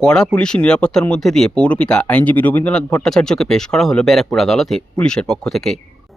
কড়া পুলিশি নিরাপত্তার মধ্যে দিয়ে পৌরপিতা আইনজীবী রবীন্দ্রনাথ ভট্টাচার্যকে পেশ করা হলো ব্যারাকপুর আদালতে পুলিশের পক্ষ থেকে।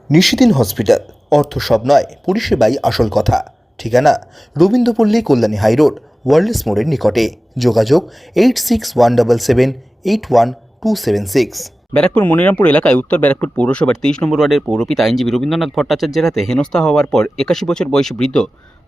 নিশিদিন হসপিটাল অর্থ সব নয় পরিষেবাই আসল কথা। ঠিকানা রবীন্দ্রপল্লী কল্যাণী হাইরোড ওয়ার্ল্ডস মোড়ের নিকটে। যোগাযোগ eight six one double seven eight one two seven six. Barrackpore Monirampur এলাকায় উত্তর ব্যারাকপুর পৌরসভার তেইশ নম্বর ওয়ার্ডের পৌরপিতা আইনজীবী রবীন্দ্রনাথ ভট্টাচার্যের হাতে হেনস্থা হওয়ার পর একাশি বছর বয়সী বৃদ্ধ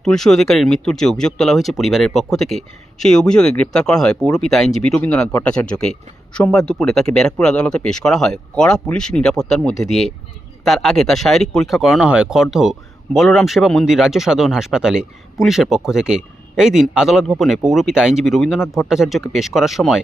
তুলসী অধিকারীর মৃত্যুর যে অভিযোগ তোলা হয়েছে পরিবারের পক্ষ থেকে, সেই অভিযোগে গ্রেপ্তার করা হয় পৌরপিতা আইনজীবী রবীন্দ্রনাথ ভট্টাচার্যকে। সোমবার দুপুরে তাকে ব্যারাকপুর আদালতে পেশ করা হয় কড়া পুলিশি নিরাপত্তার মধ্যে দিয়ে। তার আগে তার শারীরিক পরীক্ষা করানো হয় খর্ধ, বলরাম সেবা মন্দির রাজ্য সাধারণ হাসপাতালে পুলিশের পক্ষ থেকে। এই দিন আদালত ভবনে পৌরপিতা আইনজীবী রবীন্দ্রনাথ ভট্টাচার্যকে পেশ করার সময়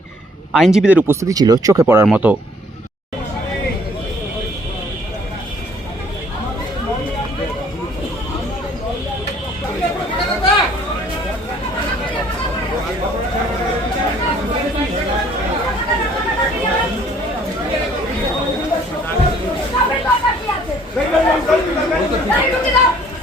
আইনজীবীদের উপস্থিতি ছিল চোখে পড়ার মতো।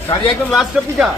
গাড়ি একদম লাস্ট অব্দি যা।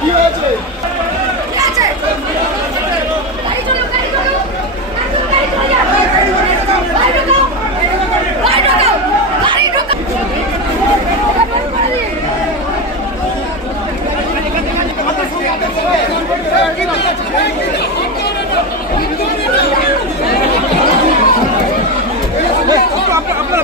কি হয়েছে?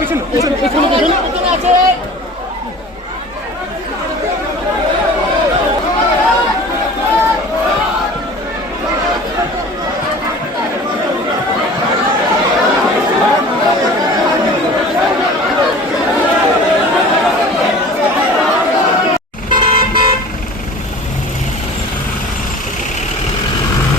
পিছনে পিছনে পিছনে আছে।